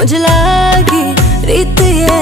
मुझे लागी रीत ये